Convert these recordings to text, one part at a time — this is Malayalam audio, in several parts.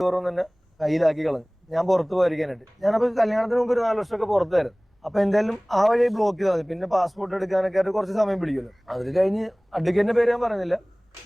ചോറും തന്നെ കയ്യിലാക്കി കളഞ്ഞു. ഞാൻ പുറത്ത് പോയിരിക്കാനായിട്ട്. ഞാനപ്പോ കല്യാണത്തിന് മുമ്പ് ഒരു നാല് വർഷമൊക്കെ പുറത്തായിരുന്നു. അപ്പൊ എന്തായാലും ആ വഴി ബ്ലോക്ക് ചെയ്താൽ മതി. പിന്നെ പാസ്പോർട്ട് എടുക്കാനൊക്കെ ആയിട്ട് കുറച്ച് സമയം പിടിക്കുമല്ലോ. അത് കഴിഞ്ഞ് അഡ്വക്കേറ്റിന്റെ പേര് ഞാൻ പറയുന്നില്ല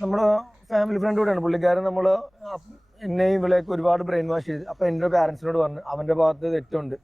നമ്മുടെ ഫാമിലി ഫ്രണ്ട് കൂടെയാണ്. പുള്ളിക്കാരൻ നമ്മൾ എന്നെയും ഇവിടെയൊക്കെ ഒരുപാട് ബ്രെയിൻ വാഷ് ചെയ്ത് അപ്പൊ എന്റെ പാരന്റ്സിനോട് പറഞ്ഞു അവന്റെ ഭാഗത്ത് തെറ്റുണ്ട്.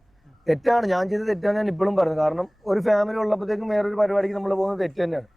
തെറ്റാണ്. ഞാൻ ചെയ്ത തെറ്റാണ് ഞാൻ ഇപ്പോഴും പറഞ്ഞു കാരണം ഒരു ഫാമിലി ഉള്ളപ്പോഴത്തേക്കും വേറൊരു പരിപാടിക്ക് നമ്മൾ പോകുന്നത് തെറ്റ് തന്നെയാണ്.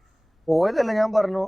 പോയതല്ല ഞാൻ പറഞ്ഞു.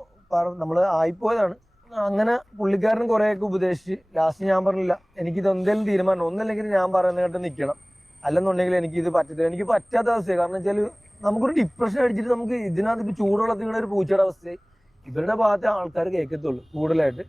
നമ്മൾ ആയിപ്പോയതാണ്. അങ്ങനെ പുള്ളിക്കാരൻ കുറേയൊക്കെ ഉപദേശിച്ച് ലാസ്റ്റ് ഞാൻ പറഞ്ഞില്ല എനിക്കിത് എന്തെങ്കിലും തീരുമാനം ഒന്നല്ലെങ്കിൽ ഞാൻ പറയുന്ന കേട്ട് നിൽക്കണം അല്ലെന്നുണ്ടെങ്കിൽ എനിക്ക് ഇത് പറ്റത്തില്ല. എനിക്ക് പറ്റാത്ത അവസ്ഥയാണ് കാരണം വെച്ചാൽ നമുക്കൊരു ഡിപ്രഷൻ അടിച്ചിട്ട് നമുക്ക് ഇതിനകത്ത് ഇപ്പൊ ചൂടുള്ള വീണ ഒരു പൂച്ചയുടെ അവസ്ഥയായി. ഇവരുടെ ഭാഗത്തെ ആൾക്കാർ കേൾക്കത്തുള്ളൂ കൂടുതലായിട്ട്.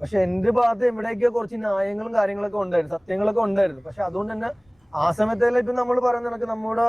പക്ഷെ എന്റെ ഭാഗത്ത് എവിടെയൊക്കെ കുറച്ച് ന്യായങ്ങളും കാര്യങ്ങളൊക്കെ ഉണ്ടായിരുന്നു സത്യങ്ങളൊക്കെ ഉണ്ടായിരുന്നു. പക്ഷെ അതുകൊണ്ട് തന്നെ ആ സമയത്തെല്ലാം ഇപ്പൊ നമ്മൾ പറയുന്ന കണക്ക് നമ്മുടെ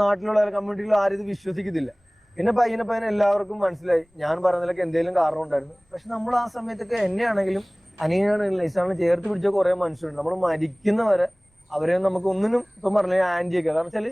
നാട്ടിലുള്ള കമ്മ്യൂണിറ്റിയിൽ ആരും ഇത് വിശ്വസിക്കത്തില്ല. പിന്നെ പയ്യനെ പയ്യനെ എല്ലാവർക്കും മനസ്സിലായി. ഞാൻ പറഞ്ഞതിലൊക്കെ എന്തെങ്കിലും കാരണം ഉണ്ടായിരുന്നു. പക്ഷെ നമ്മൾ ആ സമയത്തൊക്കെ എന്നെയാണെങ്കിലും അനിയനാണെങ്കിലും ലൈസാണ് ചേർത്ത് പിടിച്ച കുറെ മനുഷ്യരുണ്ട്. നമ്മൾ മരിക്കുന്നവരെ അവരെ നമുക്ക് ഒന്നിനും ഇപ്പം പറഞ്ഞ ആന്റിയൊക്കെ കാരണം വെച്ചാൽ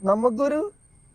നമുക്കൊരു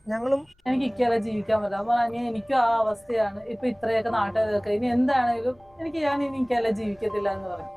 ഞങ്ങളും എനിക്ക് ഇക്കലെ ജീവിക്കാൻ പറ്റില്ല അപ്പൊ എനിക്കും ആ അവസ്ഥയാണ് ഇപ്പൊ ഇത്രയൊക്കെ നാട്ടുകാരൊക്കെ ഇനി എന്താണെങ്കിലും എനിക്ക് ഞാൻ ഇനി ഇക്കലെ ജീവിക്കത്തില്ല എന്ന് പറയും.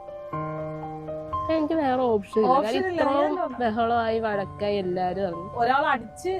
എനിക്ക് വേറെ ഓപ്ഷൻ ഇല്ല. ഇത്രയും ബഹളമായി വഴക്കായി എല്ലാരും ഒരാൾ അടിച്ച്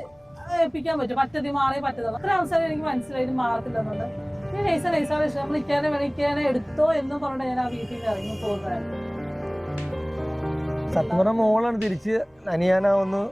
ഏൽപ്പിക്കാൻ പറ്റും. പറ്റതി മാറി പറ്റുന്നത് അത്ര അവസരം എനിക്ക് മനസ്സിലായി മാറത്തില്ലെന്നുണ്ട് ഞാൻ നൈസ നൈസാ വിഷയം നമ്മൾ ഇക്കാനെ വിളിക്കാനെ എടുത്തോ എന്ന് പറഞ്ഞിട്ട് ഞാൻ ആ വീട്ടിൽ നിന്ന് ഇറങ്ങി പോകുന്നതായിരുന്നു. സത്യം പറഞ്ഞ മോളാണ് തിരിച്ച് അനിയാനാവുന്നു.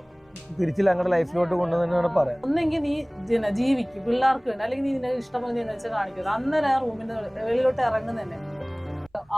തിരിച്ച് ഞങ്ങളുടെ ലൈഫിലോട്ട് കൊണ്ടുവന്നാണ് പറയാം ഒന്നെങ്കിൽ നീ ജന- ജീവിക്കും. പിള്ളേർക്ക് വേണ്ടി. അല്ലെങ്കിൽ നീ നിന്റെ ഇഷ്ടം പോലെ വെച്ചാൽ കാണിക്കുന്നത് അന്നേരം ആ റൂമിന്റെ വെളിയിലോട്ട് ഇറങ്ങുന്ന തന്നെ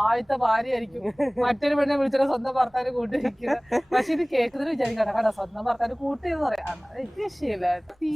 ആദ്യത്തെ ഭാര്യയായിരിക്കും. മറ്റൊരു പെണ്ണെ വിളിച്ചിട്ട് സ്വന്തം ഭർത്താവിനെ കൂട്ടിരിക്കുന്നത് പക്ഷെ ഇത് കേൾക്കുന്നതിന് വിചാരിക്കണം കേട്ടോ സ്വന്തം ഭർത്താവിനെ കൂട്ടിയെന്ന് പറയാം. അന്നേരം എനിക്ക് വിഷയമില്ല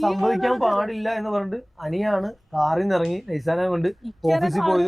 സംഭവിക്കാൻ പാടില്ല എന്ന് പറഞ്ഞിട്ട് അനിയാണ് കാറിൽ നിന്ന് ഇറങ്ങി നൈസാനെ കൊണ്ട് ഓഫീസിൽ പോയി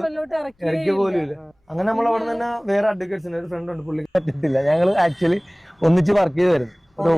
ഇറക്കിയ പോലും ഇല്ല. അങ്ങനെ നമ്മൾ അവിടെ തന്നെ വേറെ അഡ്വക്കേറ്റ്സിന് ഒരു ഫ്രണ്ട് ഉണ്ട് പുള്ളി പറ്റത്തില്ല ഞങ്ങൾ ആക്ച്വലി ഒന്നിച്ച് വർക്ക് ചെയ്തായിരുന്നു. ഒരു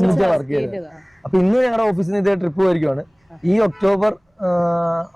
ഒന്നിച്ച് വർക്ക് ചെയ്ത് അപ്പൊ ഇന്ന് ഞങ്ങളുടെ ഓഫീസിൽ നിന്ന് ഇതേ ട്രിപ്പ് പോയിരിക്കുവാണ്. ഈ ഒക്ടോബർ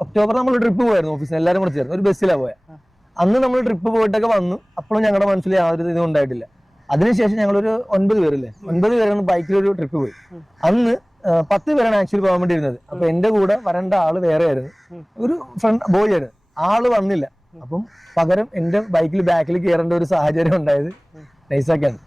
ഒക്ടോബർ നമ്മൾ ട്രിപ്പ് പോയായിരുന്നു ഓഫീസിൽ എല്ലാവരും കൂടെ ചേർന്ന്. ഒരു ബസ്സിലാണ് പോയ. അന്ന് നമ്മൾ ട്രിപ്പ് പോയിട്ടൊക്കെ വന്നു. അപ്പോഴും ഞങ്ങളുടെ മനസ്സിൽ യാതൊരു ഇതും ഉണ്ടായിട്ടില്ല. അതിനുശേഷം ഞങ്ങളൊരു ഒൻപത് പേരല്ലേ? ഒൻപത് പേരാണ് ബൈക്കിൽ ഒരു ട്രിപ്പ് പോയി. അന്ന് പത്ത് പേരാണ് ആക്ച്വലി പോകാൻ വേണ്ടി ഇരുന്നത്. അപ്പൊ എന്റെ കൂടെ വരേണ്ട ആൾ വേറെ ആയിരുന്നു ഒരു ഫ്രണ്ട് ബോയ് ആയിരുന്നു. ആൾ വന്നില്ല. അപ്പം പകരം എന്റെ ബൈക്കിൽ ബാക്കിൽ കയറേണ്ട ഒരു സാഹചര്യം ഉണ്ടായത് നൈസാക്കാണ്.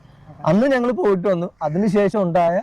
അന്ന് ഞങ്ങൾ പോയിട്ട് വന്നു. അതിനുശേഷം ഉണ്ടായ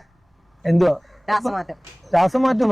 എന്തുവാ? രാസമാറ്റം. രാസമാറ്റം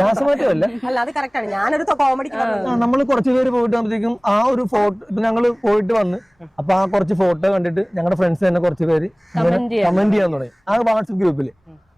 രാസമാറ്റം അല്ല അല്ല അത് കറക്റ്റ് ആണ്. ഞാനൊരു കോമഡിക്ക് നമ്മൾ കുറച്ച് പേര് പോയിട്ട് വന്നപ്പോഴത്തേക്കും ആ ഒരു ഫോട്ടോ ഇപ്പൊ ഞങ്ങൾ പോയിട്ട് വന്ന് അപ്പൊ ആ കുറച്ച് ഫോട്ടോ കണ്ടിട്ട് ഞങ്ങളുടെ ഫ്രണ്ട്സ് തന്നെ കുറച്ച് പേര് കമന്റ് ചെയ്യാൻ തുടങ്ങി. ആ വാട്സപ്പ് ഗ്രൂപ്പിൽ.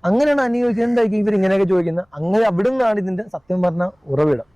അങ്ങനെയാണ് അനി എന്തായിരിക്കും ഇവർ ഇങ്ങനെയൊക്കെ ചോദിക്കുന്നത്? അങ്ങനെ അവിടെ നിന്നാണ് ഇതിന്റെ സത്യം പറഞ്ഞ ഉറവിടം.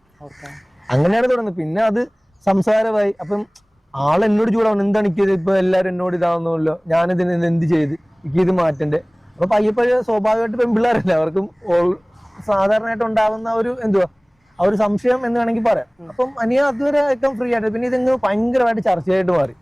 അങ്ങനെയാണ് തുടങ്ങുന്നത്. പിന്നെ അത് സംസാരമായി. അപ്പം ആൾ എന്നോട് ചൂടാവണം. എന്താണ് ഇപ്പൊ എല്ലാരും എന്നോട് ഇതാവുന്നല്ലോ ഞാനിതിന് എന്ത് ചെയ്ത്? എനിക്ക് ഇത് മാറ്റണ്ടേ? അപ്പൊ പയ്യെ പയ്യെ സ്വാഭാവികമായിട്ട് പെൺപിള്ളേരല്ലേ? അവർക്കും ഓൾ- സാധാരണയായിട്ട് ഉണ്ടാവുന്ന ഒരു എന്തുവാ? ആ ഒരു സംശയം എന്ന് വേണമെങ്കിൽ പറയാം. അപ്പം അനിയ അതുവരെ ഏറ്റവും ഫ്രീ ആയിട്ട് പിന്നെ ഇതിങ്ങ് ഭയങ്കരമായിട്ട് ചർച്ചയായിട്ട് മാറി.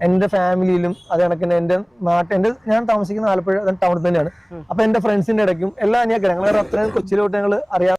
എന്റെ ഫാമിലിയിലും അത് കണക്കിന് എന്റെ നാട്ടിൽ എന്റെ ഞാൻ താമസിക്കുന്ന ആലപ്പുഴ ടൗണിൽ തന്നെയാണ്. അപ്പൊ എന്റെ ഫ്രണ്ട്സിന്റെ ഇടയ്ക്കും എല്ലാ അനിയൊക്കെ ഞങ്ങൾ അത്രയും കൊച്ചിലോട്ട് ഞങ്ങൾ അറിയാം.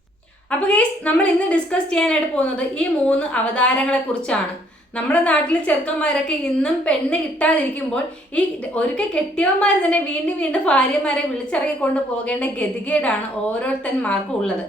അപ്പൊ ഗേസ് നമ്മൾ ഇന്ന് ഡിസ്കസ് ചെയ്യാനായിട്ട് പോകുന്നത് ഈ മൂന്ന് അവതാരങ്ങളെ കുറിച്ചാണ്. നമ്മുടെ നാട്ടിലെ ചെറുക്കന്മാരൊക്കെ ഇന്നും പെണ്ണ് കിട്ടാതിരിക്കുമ്പോൾ ഈ ഒരിക്കൽ കെട്ടിയവന്മാർ തന്നെ വീണ്ടും വീണ്ടും ഭാര്യമാരെ വിളിച്ചിറക്കി കൊണ്ട് പോകേണ്ട ഗതികേടാണ് ഓരോരുത്തന്മാർക്കും ഉള്ളത്.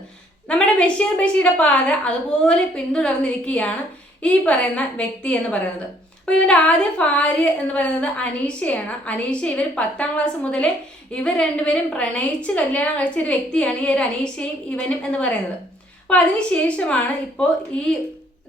നമ്മുടെ ബഷീർ ബഷീരുടെ പാത അതുപോലെ പിന്തുടർന്നിരിക്കുകയാണ് ഈ പറയുന്ന വ്യക്തി എന്ന് പറയുന്നത്. അപ്പോൾ ഇവന്റെ ആദ്യ ഭാര്യ എന്ന് പറയുന്നത് അനീഷയാണ്. അനീഷ ഇവർ പത്താം ക്ലാസ് മുതലേ ഇവർ രണ്ടുപേരും പ്രണയിച്ച് കല്യാണം കഴിച്ച ഒരു വ്യക്തിയാണ് ഈ ഒരു അനീഷയും ഇവനും എന്ന് പറയുന്നത്. അപ്പോൾ അതിനുശേഷമാണ് ഇപ്പോൾ ഈ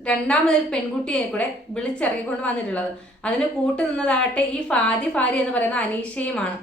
രണ്ടാമതൊരു പെൺകുട്ടിയെ കൂടെ വിളിച്ചിറങ്ങിക്കൊണ്ട് വന്നിട്ടുള്ളത്. അതിന് കൂട്ടു നിന്നതാകട്ടെ ഈ ഫാദി ഫാരി എന്ന് പറയുന്ന അനീഷയുമാണ്.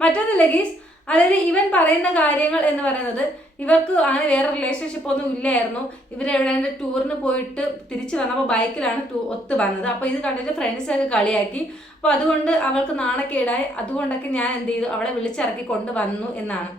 മറ്റൊന്ന് ലഗീസ് അതായത് ഇവൻ പറയുന്ന കാര്യങ്ങൾ എന്ന് പറയുന്നത് ഇവർക്ക് അങ്ങനെ വേറെ റിലേഷൻഷിപ്പ് ഒന്നും ഇല്ലായിരുന്നു. എവിടെ ടൂറിന് പോയിട്ട് തിരിച്ചു വന്നപ്പോൾ ബൈക്കിലാണ് ടൂ ഒത്ത് വന്നത്. അപ്പോൾ ഇത് കണ്ടിട്ട് ഫ്രണ്ട്സൊക്കെ കളിയാക്കി. അപ്പോൾ അതുകൊണ്ട് അവൾക്ക് നാണക്കേടായി. അതുകൊണ്ടൊക്കെ ഞാൻ എന്ത് ചെയ്തു? അവളെ വിളിച്ചിറക്കി കൊണ്ട് വന്നു എന്നാണ്.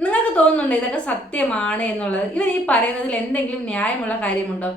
നിങ്ങൾക്ക് തോന്നുന്നുണ്ടോ ഇതൊക്കെ സത്യമാണ് എന്നുള്ളത്? ഇവർ ഈ പറയുന്നതിൽ എന്തെങ്കിലും ന്യായമുള്ള കാര്യമുണ്ടോ?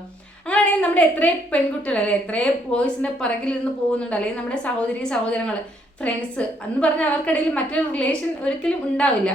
അങ്ങനെയാണെങ്കിൽ നമ്മുടെ എത്രയും പെൺകുട്ടികൾ അല്ലെ എത്രയും ബോയ്സിന്റെ പിറകിൽ നിന്ന് പോകുന്നുണ്ട്. അല്ലെങ്കിൽ നമ്മുടെ സഹോദരി സഹോദരങ്ങൾ ഫ്രണ്ട്സ് എന്ന് പറഞ്ഞാൽ അവർക്കിടയിൽ മറ്റൊരു റിലേഷൻ ഒരിക്കലും ഉണ്ടാവില്ല.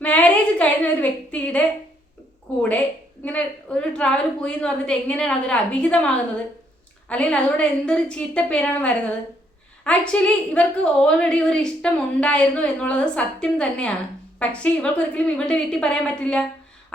മാരേജ് കഴിഞ്ഞ ഒരു വ്യക്തിയുടെ കൂടെ ഇങ്ങനെ ഒരു ട്രാവൽ പോയി എന്ന് പറഞ്ഞിട്ട് എങ്ങനെയാണ് അതൊരു അഭിഹിതമാകുന്നത്? അല്ലെങ്കിൽ അതുകൊണ്ട് എന്തൊരു ചീത്ത പേരാണ് വരുന്നത്? ആക്ച്വലി ഇവർക്ക് ഓൾറെഡി ഒരു ഇഷ്ടം ഉണ്ടായിരുന്നു എന്നുള്ളത് സത്യം തന്നെയാണ്. പക്ഷേ ഇവർക്ക് ഒരിക്കലും ഇവരുടെ വീട്ടിൽ പറയാൻ പറ്റില്ല.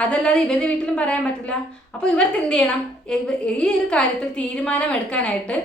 അതല്ലാതെ ഇവരുടെ വീട്ടിലും പറയാൻ പറ്റില്ല. അപ്പോൾ ഇവർക്ക് എന്ത് ചെയ്യണം? ഈ ഒരു കാര്യത്തിൽ തീരുമാനം എടുക്കാനായിട്ട്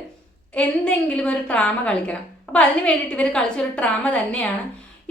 എന്തെങ്കിലും ഒരു ഡ്രാമ കളിക്കണം. അപ്പോൾ അതിന് വേണ്ടിയിട്ട് ഇവർ കളിച്ച ഒരു ഡ്രാമ തന്നെയാണ്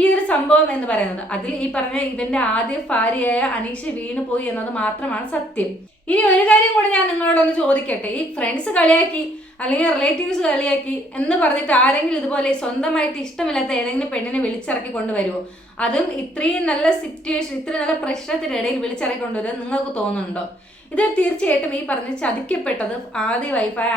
ഈ ഒരു സംഭവം എന്ന് പറയുന്നത്. അതിൽ ഈ പറഞ്ഞ ഇവന്റെ ആദ്യ ഭാര്യയായ അനീഷ് വീണു പോയി എന്നത് മാത്രമാണ് സത്യം. ഇനി ഒരു കാര്യം കൂടെ ഞാൻ നിങ്ങളോടൊന്ന് ചോദിക്കട്ടെ? ഈ ഫ്രണ്ട്സ് കളിയാക്കി അല്ലെങ്കിൽ റിലേറ്റീവ്സ് കളിയാക്കി എന്ന് പറഞ്ഞിട്ട് ആരെങ്കിലും ഇതുപോലെ സ്വന്തമായിട്ട് ഇഷ്ടമില്ലാത്ത ഏതെങ്കിലും പെണ്ണിനെ വിളിച്ചിറക്കി കൊണ്ടുവരുമോ അതും ഇത്രയും നല്ല സിറ്റുവേഷൻ ഇത്രയും നല്ല പ്രശ്നത്തിനിടയിൽ വിളിച്ചിറക്കി കൊണ്ടുവരുമെന്ന് നിങ്ങൾക്ക് തോന്നുന്നുണ്ടോ? ഇത് തീർച്ചയായിട്ടും ഈ പറഞ്ഞ് ചതിക്കപ്പെട്ടത് ആദ്യ വൈഫായ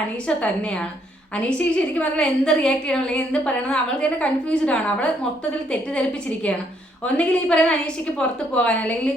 അനീഷ തന്നെയാണ്. അനീഷ ശരിക്കും പറഞ്ഞാൽ എന്ത് റിയാക്ട് ചെയ്യണം അല്ലെങ്കിൽ എന്ത് പറയണം അവൾക്ക് തന്നെ കൺഫ്യൂസ്ഡ് ആണ്. അവളെ മൊത്തത്തിൽ തെറ്റിദ്ധരിപ്പിച്ചിരിക്കുകയാണ്. ഒന്നുകിൽ ഈ പറയുന്ന അനീഷയ്ക്ക് പുറത്ത് പോകാൻ അല്ലെങ്കിൽ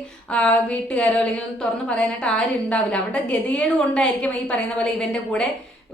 വീട്ടുകാരോ അല്ലെങ്കിൽ ഒന്ന് തുറന്ന് പറയാനായിട്ട് ആരും ഉണ്ടാവില്ല. അവരുടെ ഗതികേട് കൊണ്ടായിരിക്കും ഈ പറയുന്ന പോലെ ഇവന്റെ കൂടെ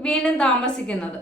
വീണ്ടും താമസിക്കുന്നത്.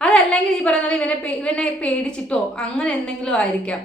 അതല്ലെങ്കിൽ ഈ പറയുന്നത് ഇവനെ ഇവനെ പേടിച്ചിട്ടോ അങ്ങനെ എന്തെങ്കിലും ആയിരിക്കാം.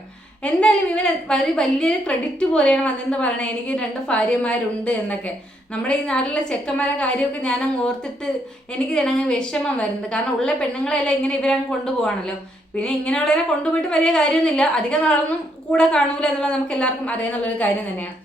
എന്തായാലും ഇവന് വലിയ വലിയൊരു ക്രെഡിറ്റ് പോലെയാണ് അതെന്ന് പറയണത് എനിക്ക് രണ്ട് ഭാര്യമാരുണ്ട് എന്നൊക്കെ. നമ്മുടെ ഈ നാട്ടിലെ ചെക്കന്മാരെ കാര്യമൊക്കെ ഞാനങ്ങ് ഓർത്തിട്ട് എനിക്ക് ഞാനങ്ങ് വിഷമം വരുന്നത്. കാരണം ഉള്ള പെണ്ണുങ്ങളെല്ലാം ഇങ്ങനെ ഇവരങ്ങ് കൊണ്ടുപോവാണല്ലോ. പിന്നെ ഇങ്ങനെയുള്ളവരെ കൊണ്ടുപോയിട്ട് വലിയ കാര്യമൊന്നുമില്ല. അധികം നാളൊന്നും കൂടെ കാണൂല എന്നുള്ളത് നമുക്ക് എല്ലാവർക്കും അറിയാന്നുള്ളൊരു കാര്യം തന്നെയാണ്.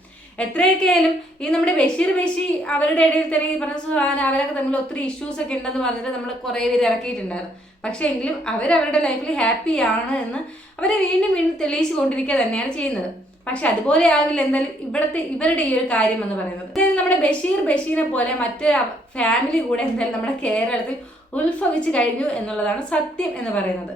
എത്രയൊക്കെ ആയാലും ഈ നമ്മുടെ ബഷീർ ബഷി അവരുടെ ഇടയിൽ തന്നെ ഈ പറഞ്ഞ സുഹാന അവരൊക്കെ തമ്മിൽ ഒത്തിരി ഇഷ്യൂസ് ഒക്കെ ഉണ്ടെന്ന് പറഞ്ഞിട്ട് നമ്മൾ കുറേ പേര് ഇറക്കിയിട്ടുണ്ടായിരുന്നു. പക്ഷേ എങ്കിലും അവർ അവരുടെ ലൈഫിൽ ഹാപ്പി ആണ് എന്ന് അവരെ വീണ്ടും വീണ്ടും തെളിയിച്ചു കൊണ്ടിരിക്കുക തന്നെയാണ് ചെയ്യുന്നത്. പക്ഷെ അതുപോലെ ആകില്ല എന്തായാലും ഇവിടുത്തെ ഇവരുടെ ഈ ഒരു കാര്യം എന്ന് പറയുന്നത്. അതായത് നമ്മുടെ ബഷീർ ബഷീറിനെ പോലെ മറ്റൊരു ഫാമിലി കൂടെ എന്തായാലും നമ്മുടെ കേരളത്തിൽ ഉത്ഭവിച്ചു കഴിഞ്ഞു എന്നുള്ളതാണ് സത്യം എന്ന് പറയുന്നത്.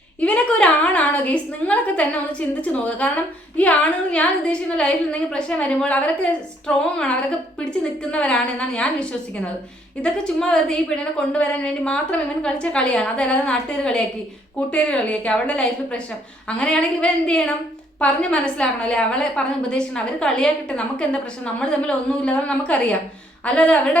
ഇവനൊക്കെ ഒരു ആണാണോ ഗേസ് നിങ്ങളൊക്കെ തന്നെ ഒന്ന് ചിന്തിച്ച് നോക്കുക കാരണം ഈ ആണുകൾ ഞാൻ ഉദ്ദേശിക്കുന്ന ലൈഫിൽ എന്തെങ്കിലും പ്രശ്നം വരുമ്പോൾ അവരൊക്കെ സ്ട്രോങ് ആണ്. അവരൊക്കെ പിടിച്ചു നിൽക്കുന്നവരാണ് എന്നാണ് ഞാൻ വിശ്വസിക്കുന്നത്. ഇതൊക്കെ ചുമ്മാ വെറുതെ ഈ പെണ്ണിനെ കൊണ്ടുവരാൻ വേണ്ടി മാത്രം ഇവൻ കളിച്ച കളിയാണ്. അതല്ലാതെ നാട്ടുകാർ കളിയാക്കി കൂട്ടുകാർ കളിയാക്കി അവളുടെ ലൈഫിൽ പ്രശ്നം. അങ്ങനെയാണെങ്കിൽ ഇവൻ എന്ത് ചെയ്യണം? പറഞ്ഞ് മനസ്സിലാക്കണം അല്ലെ? അവളെ പറഞ്ഞ് ഉപദേശിക്കണം. അവർ കളിയാക്കട്ടെ. നമുക്ക് എന്താ പ്രശ്നം? നമ്മൾ തമ്മിൽ ഒന്നുമില്ല നമുക്കറിയാം. അല്ലാതെ അവരുടെ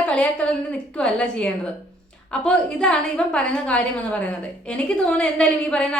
കളിയാക്കലിൽ നിൽക്കുകയല്ല ചെയ്യേണ്ടത്. അപ്പോൾ ഇതാണ് ഇവൻ പറയുന്ന കാര്യം എന്ന് പറയുന്നത്. എനിക്ക് തോന്നുന്നത് എന്തായാലും ഈ പറയുന്ന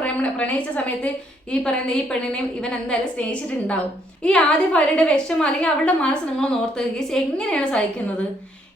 പ്രേമ പ്രണയിച്ച സമയത്ത് ഈ പറയുന്ന ഈ പെണ്ണിനെയും ഇവൻ എന്തായാലും സ്നേഹിച്ചിട്ടുണ്ടാവും. ഈ ആദ്യ ഭാര്യയുടെ വിഷമം അല്ലെങ്കിൽ അവളുടെ മനസ്സ് നിങ്ങൾ ഓർത്ത് ഗീസ് എങ്ങനെയാണ് സഹിക്കുന്നത്?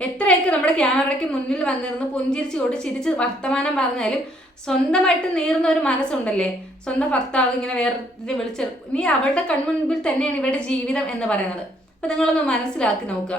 എത്രയൊക്കെ നമ്മുടെ ക്യാമറയ്ക്ക് മുന്നിൽ വന്നിരുന്ന് പുഞ്ചിരിച്ച് കൊണ്ട് ചിരിച്ച് വർത്തമാനം പറഞ്ഞാലും സ്വന്തമായിട്ട് നീറുന്ന ഒരു മനസ്സുണ്ടല്ലേ? സ്വന്തം ഭർത്താവ് ഇങ്ങനെ വേറെ വിളിച്ച് നീ അവളുടെ കൺമുൻപിൽ തന്നെയാണ് ഇവരുടെ ജീവിതം എന്ന് പറയുന്നത്. അപ്പൊ നിങ്ങളൊന്ന് മനസ്സിലാക്കി നോക്കുക.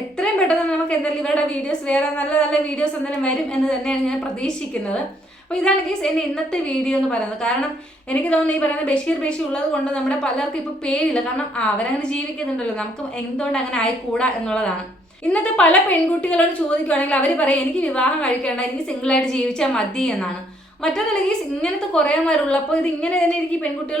എത്രയും പെട്ടെന്ന് നമുക്ക് എന്തായാലും ഇവരുടെ വീഡിയോസ് വേറെ നല്ല നല്ല വീഡിയോസ് എന്തായാലും വരും എന്ന് തന്നെയാണ് ഞാൻ പ്രതീക്ഷിക്കുന്നത്. അപ്പോൾ ഇതാണ് കേസ് എന്റെ ഇന്നത്തെ വീഡിയോ എന്ന് പറയുന്നത്. കാരണം എനിക്ക് തോന്നുന്നു ഈ പറയുന്ന ബഷീർ ബഷീർ ഉള്ളത് കൊണ്ട് നമ്മുടെ പലർക്കും ഇപ്പോൾ പേടിയില്ല. കാരണം അവരങ്ങനെ ജീവിക്കുന്നുണ്ടല്ലോ. നമുക്ക് എന്തുകൊണ്ട് അങ്ങനെ ആയിക്കൂടാ എന്നുള്ളതാണ്. ഇന്നത്തെ പല പെൺകുട്ടികളോട് ചോദിക്കുകയാണെങ്കിൽ അവർ പറയും എനിക്ക് വിവാഹം കഴിക്കേണ്ട എനിക്ക് സിംഗിളായിട്ട് ജീവിച്ചാൽ മതി എന്നാണ്. മറ്റൊന്നല്ല ഈ ഇങ്ങനത്തെ കുറേമാരുള്ളപ്പോൾ ഇത് ഇങ്ങനെ തന്നെ എനിക്ക് പെൺകുട്ടികൾ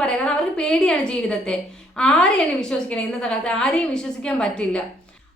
പറയാം കാരണം അവർക്ക് പേടിയാണ് ജീവിതത്തെ. ആരെയാണ് വിശ്വസിക്കണം? ഇന്നത്തെ കാലത്ത് ആരെയും വിശ്വസിക്കാൻ പറ്റില്ല.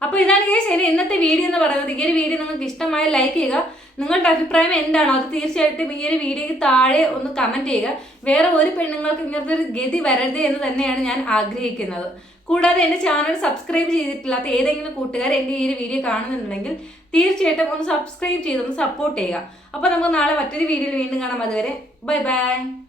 അപ്പോൾ ഇതാണ് കേസ് ഇനി ഇന്നത്തെ വീഡിയോ എന്ന് പറയുന്നത്. ഈ ഒരു വീഡിയോ നിങ്ങൾക്ക് ഇഷ്ടമായ ലൈക്ക് ചെയ്യുക. നിങ്ങളുടെ അഭിപ്രായം എന്താണോ? അത് തീർച്ചയായിട്ടും ഈ ഒരു വീഡിയോയ്ക്ക് താഴെ ഒന്ന് കമന്റ് ചെയ്യുക. വേറെ ഒരു പെണ്ണുങ്ങൾക്ക് ഇങ്ങനത്തെ ഒരു ഗതി വരരുത് എന്ന് തന്നെയാണ് ഞാൻ ആഗ്രഹിക്കുന്നത്. കൂടാതെ എന്റെ ചാനൽ സബ്സ്ക്രൈബ് ചെയ്തിട്ടില്ലാത്ത ഏതെങ്കിലും കൂട്ടുകാർ എന്റെ ഈ ഒരു വീഡിയോ കാണുന്നുണ്ടെങ്കിൽ തീർച്ചയായിട്ടും ഒന്ന് സബ്സ്ക്രൈബ് ചെയ്തൊന്ന് സപ്പോർട്ട് ചെയ്യുക. അപ്പോൾ നമുക്ക് നാളെ മറ്റൊരു വീഡിയോയിൽ വീണ്ടും കാണാം. അതുവരെ ബൈ ബൈ